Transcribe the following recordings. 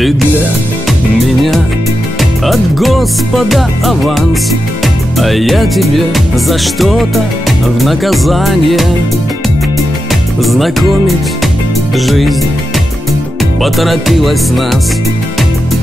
Ты для меня от Господа аванс А я тебе за что-то в наказание. Знакомить жизнь поторопилась нас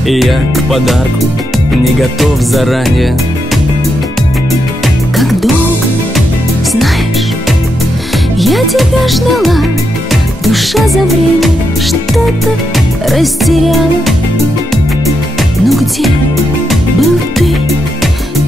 И я к подарку не готов заранее. Как долго, знаешь, я тебя ждала Душа за время что-то растеряла. Ну где был ты,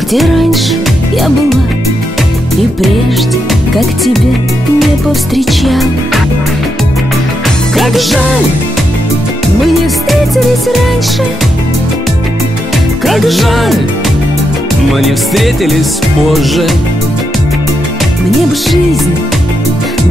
где раньше я была? И прежде, как тебя не повстречала. Как жаль, мы не встретились раньше. Как жаль, мы не встретились позже. Мне б жизнь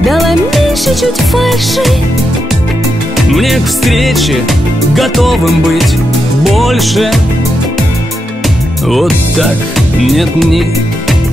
дала меньше чуть фальши Мне к встрече готовым быть больше. Вот так нет ни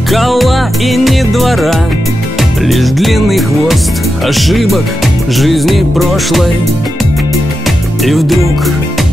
кола и ни двора Лишь длинный хвост ошибок жизни прошлой. И вдруг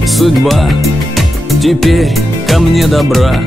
судьба теперь ко мне добра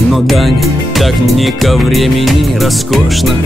Но дань так не ко времени роскошна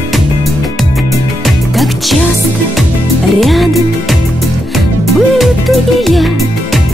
Как часто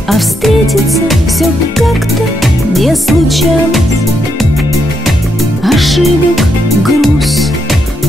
А встретиться все как-то не случалось. Ошибок груз,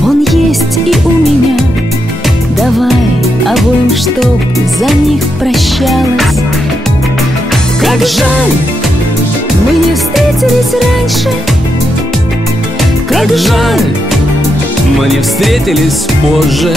он есть и у меня. Давай обоим, чтоб за них прощалась. Как жаль, мы не встретились раньше. Как жаль, мы не встретились позже.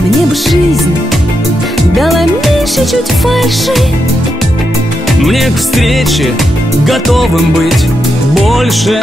Мне б жизнь дала меньше чуть фальши. Мне к встрече готовым быть больше.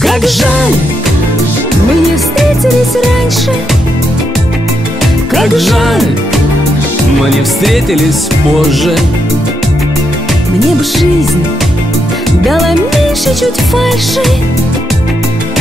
Как жаль, мы не встретились раньше. Как жаль, мы не встретились позже Мне б жизнь дала меньше чуть фальши.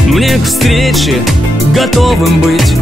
Мне к встрече готовым быть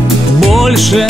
больше